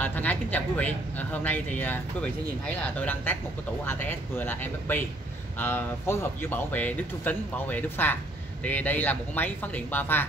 À, thân ái kính chào quý vị. À, hôm nay thì à, quý vị sẽ nhìn thấy là tôi đang test một cái tủ ATS vừa là MFP à, ờ, phối hợp với bảo vệ Đức Trung Tính, bảo vệ Đức Pha. Thì đây là một cái máy phát điện 3 pha.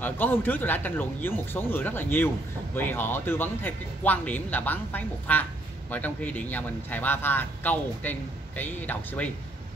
À, có hôm trước tôi đã tranh luận với một số người rất là nhiều vì họ tư vấn theo cái quan điểm là bắn phái một pha và trong khi điện nhà mình xài 3 pha câu trên cái đầu CP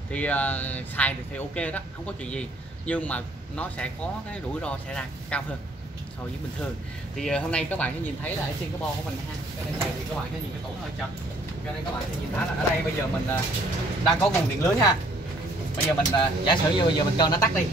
thì à, xài thì ok đó không có chuyện gì nhưng mà nó sẽ có cái rủi ro xảy ra cao hơn so với bình thường. Thì uh, hôm nay các bạn sẽ nhìn thấy là ở trên cái bo của mình ha. Cái đây thì các bạn sẽ nhìn cái tủ hơi chậm cái đây các bạn sẽ nhìn thấy là ở đây bây giờ mình uh, đang có nguồn điện lưới ha. Bây giờ mình uh, giả sử như bây giờ mình cho nó tắt đi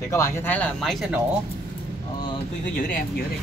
thì các bạn sẽ thấy là máy sẽ nổ. Uh, cứ, cứ giữ đi em giữ đi.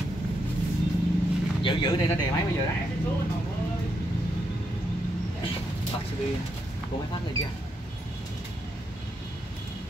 Giữ giữ đi nó đề máy bây giờ đó. Bật CP cô máy phát lên chưa?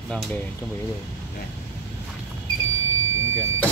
Đang đề chuẩn bị rồi. Nè những cái này.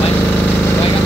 quay quay gấp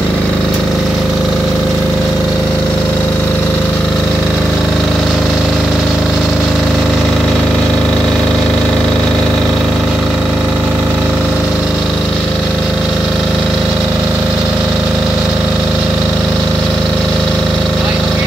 Rồi, ok.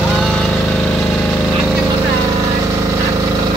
Ờ, tám cái món là tám cái rồi.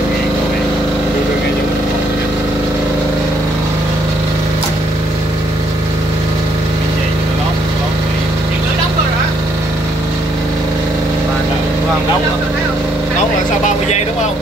Ok, ok. Đưa đưa ngay những cái gì nó lót lót vậy Điện lưới đóng rồi hả? vâng Điện đóng lưới đóng là sau 30 giây đúng không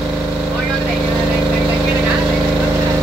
Thôi, cái đèn- đèn- đèn- đèn kia này đã, đèn- đèn kia này.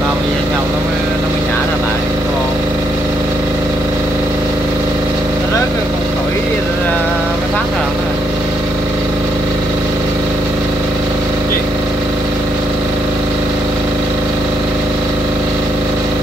bao nhiêu giây sau nó mới nó mới trả ra lại còn nó rớt cái con thổi mới phát ra không gì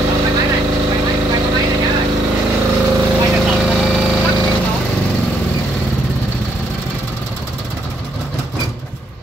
Ờ, quay máy này, quay máy- quay con máy này nhá. Quay từ từ, tắt cái ngọn.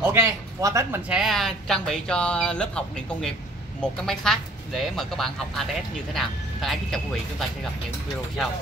Ok, qua Tết mình sẽ trang bị cho lớp học điện công nghiệp một cái máy khác để mà các bạn học ATS như thế nào. Thân ái kính chào quý vị, chúng ta sẽ gặp những video sau.